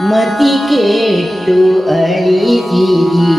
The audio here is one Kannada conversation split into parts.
ಮತಿ ಕೆಟ್ಟು ಅಳಿಸಿದಿರಿ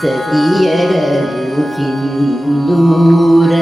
ಸತಿಯರದು ಸಿಂದೂರ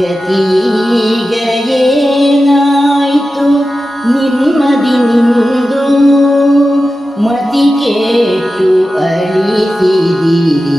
ಗತೀಗ ಏನಾಯಿತು ನಿಮ್ಮದಿಂದು ಮತಿ ಕೆಟ್ಟು ಅಳಿಸಿದಿರಿ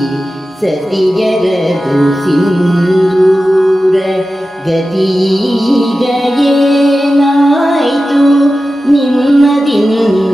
ಸತಿಯರದು ಸಿಂದೂರ ನಿಮ್ಮದಿ ಏನಾಯಿತು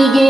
Miguel.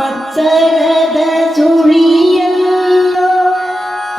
ಮತ್ಸರದ ಸುಳಿಯಲ್ಲೋ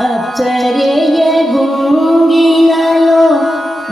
ಅಪ್ಸರೆಯ ಗುಂಗಿಯಲೋ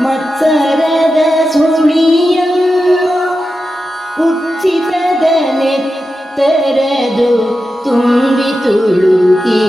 ಮತ್ಸರದ ಸುಳಿಯಲ್ಲೋ ಕುತ್ಸಿತದ ನೆತ್ತರದು ತುಂಬಿ ತುಳುಕಿ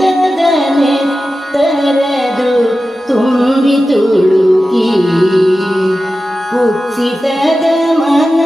ತರದು ನೆತ್ತರದು ತುಂಬಿ ತುಳುಕಿ ಕುತ್ಸಿತದ ಮನದಲ್ಲಿ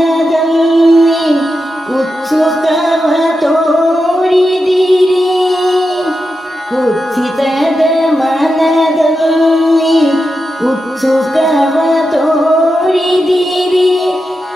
ಉತ್ಸುಕವ ತೋರಿದಿರಿ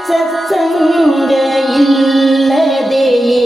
ಸತ್ಸಂಗ ಇಲ್ಲದೆಯೇ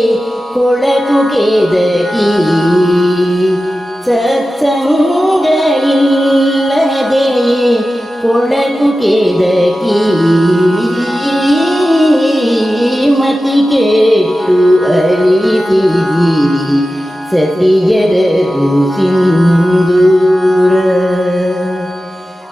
ಕೊಳಕು ಕೆದಕಿ ಸತ್ಸಂಗ ಇಲ್ಲದೆಯೇ ಕೊಳಕು ಕೆದಕಿ ಮತಿ ಕೆಟ್ಟು ಅಳಿಸಿದಿರಿ ಸತಿಯರದು ಸಿಂದೂರ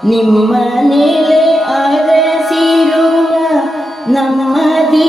ನಿಮ್ಮ ನೆಲೆ ಅರಸಿರುವ ನಮ್ಮದಿ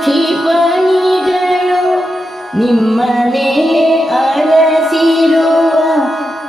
ಕ್ಷಿಪಣಿಗಳು ನಿಮ್ಮ ನೆಲೆ ಅರಸಿರುವ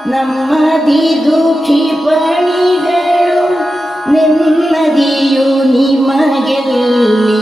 ನಮ್ಮದಿ ಕ್ಷಿಪಣಿಗಳು ನೆಮ್ಮದಿಯು ನಿಮಗೆಲ್ಲಿ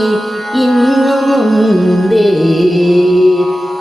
ಇನ್ನು ಮುಂದೆ?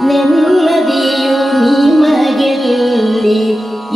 ನೆಮ್ಮದಿಯು ನಿಮಗೆಲ್ಲಿ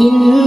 ಇನ್ನು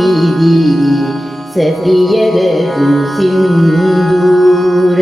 ಅಳಿದಿರಿ ಸತಿಯರದು ಸಿಂದೂರ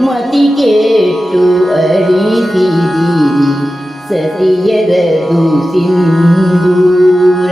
ಮತಿಗೆಟ್ಟು ಅಳಿಸಿದಿರಿ ಸತಿಯರದು ಸಿಂದೂರ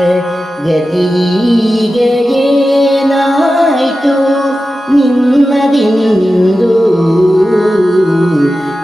ಗತೀಗ ಏನಾಯಿತು ನಿಮ್ಮದಿಂದು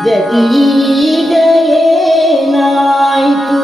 ಗತೀಗ ಏನಾಯಿತು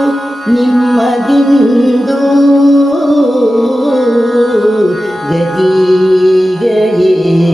ನಿಮ್ಮದಿಂದು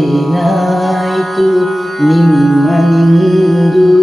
ಏನಾಯಿತು? ನಿಮ್ಮ ನಿಂದು